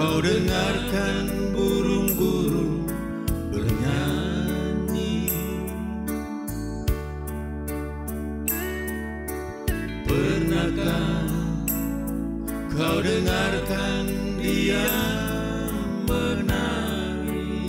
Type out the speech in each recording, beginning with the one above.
Kau dengarkan burung-burung bernyanyi. Pernahkah kau dengarkan dia menangis?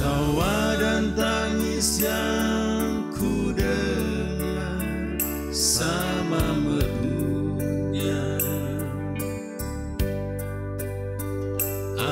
Tawa dan tangis yang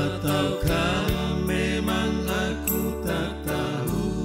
Ataukah memang aku tak tahu?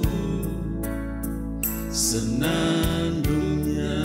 Senandungnya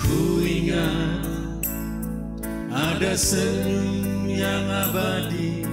Ku ingat ada senyum yang abadi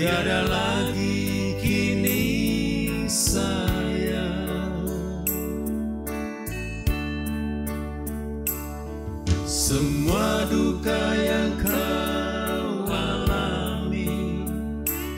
tiada lagi kini sayang. Semua duka yang kau alami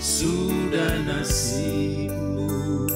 sudah nasibmu.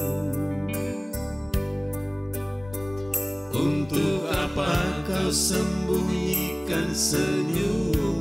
Untuk apa kau sembunyikan senyum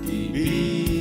di bibirmu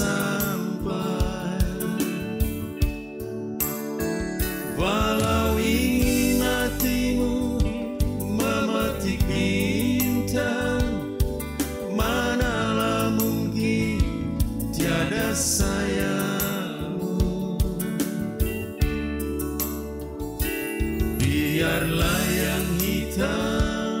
Biarlah yang hitam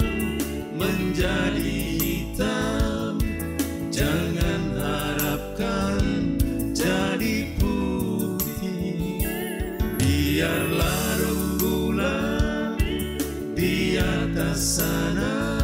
menjadi hitam. Jangan harapkan jadi putih. Biarlah rembulan di atas sana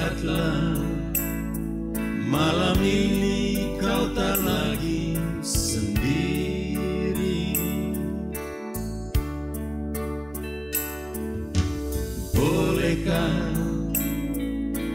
Lihatlah malam ini kau tak lagi sendiri. Bolehkah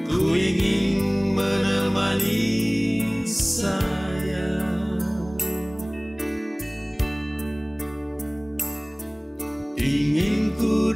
ku ingin menemani saya? Ingin ku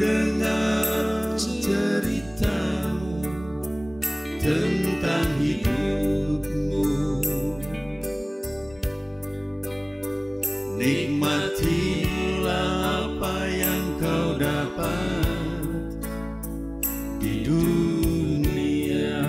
Nikmatilah apa yang kau dapat di dunia.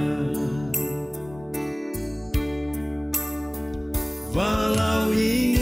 Walau ingin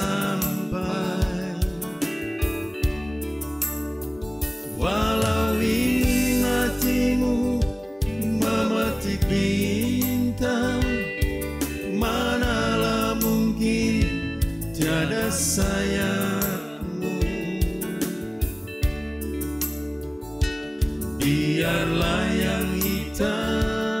Biarlah yang hitam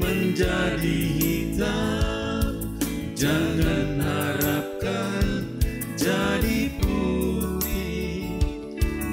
menjadi hitam. Jangan harapkan jadi putih.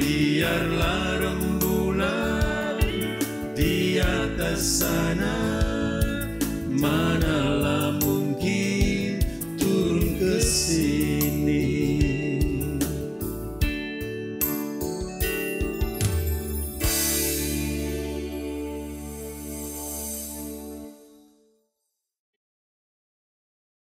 Biarlah rembulan di atas sana